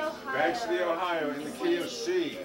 Ohio. Banks of the Ohio in the key of C.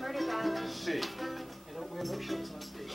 Murder Ballad. C. I don't wear no shirts on stage.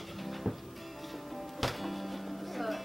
So,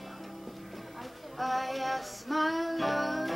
I uh, asked my love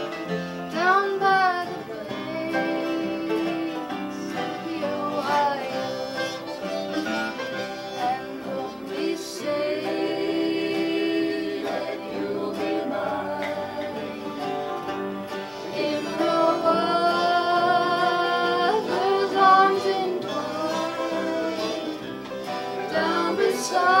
없어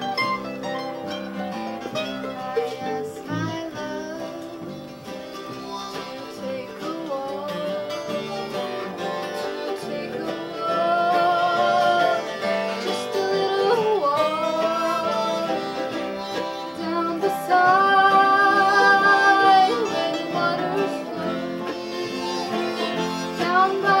Mama.